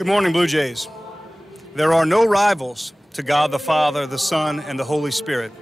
Good morning, Blue Jays. There are no rivals to God the Father, the Son, and the Holy Spirit.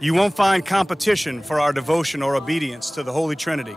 You won't find competition for our devotion or obedience to the Holy Trinity.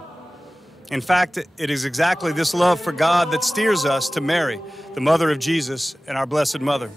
In fact, it is exactly this love for God that steers us to Mary, the mother of Jesus and our Blessed Mother.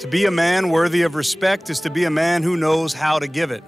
To be a man worthy of respect is to be a man who knows how to give it.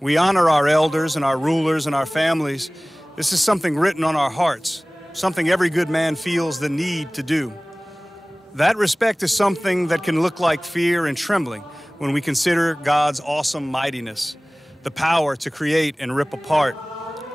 We honor our elders and our rulers and our families. This is something written on our hearts, something every good man feels the need to do. That respect is something that can look like fear and trembling when we consider God's awesome mightiness, the power to create and rip apart,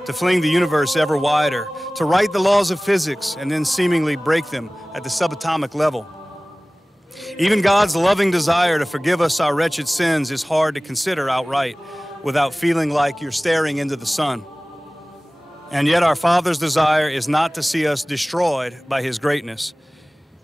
to fling the universe ever wider, to write the laws of physics and then seemingly break them at the subatomic level. Even God's loving desire to forgive us our wretched sins is hard to consider outright without feeling like you're staring into the sun. And yet, our Father's desire is not to see us destroyed by His greatness.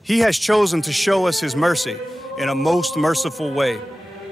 He has chosen to show us His mercy in a most merciful way,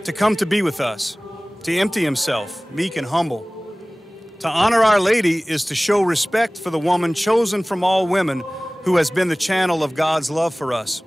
to come to be with us, to empty Himself, meek and humble. To honor Our Lady is to show respect for the woman chosen from all women who has been the channel of God's love for us.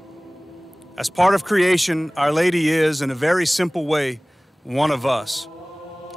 As part of creation, Our Lady is, in a very simple way, one of us.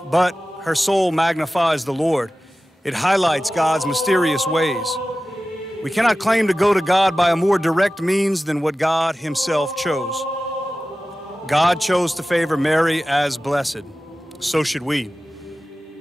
But her soul magnifies the Lord. It highlights God's mysterious ways. We cannot claim to go to God by a more direct means than what God Himself chose. God chose to favor Mary as blessed. So should we.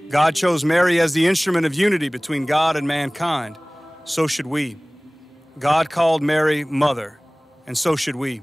God chose Mary as the instrument of unity between God and mankind. So should we. God called Mary mother, and so should we.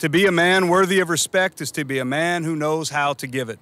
To be a man worthy of respect is to be a man who knows how to give it.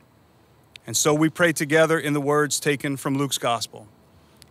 And so we pray together in the words taken from Luke's Gospel.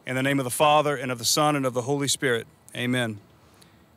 In the name of the Father, and of the Son, and of the Holy Spirit. Amen.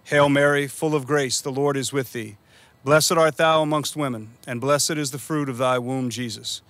Hail Mary, full of grace, the Lord is with thee. Blessed art thou amongst women, and blessed is the fruit of thy womb, Jesus.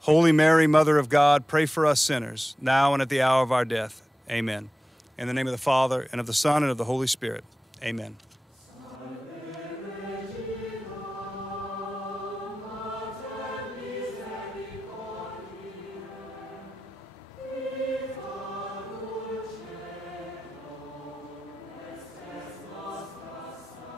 Holy Mary, Mother of God, pray for us sinners, now and at the hour of our death. Amen. In the name of the Father, and of the Son, and of the Holy Spirit. Amen.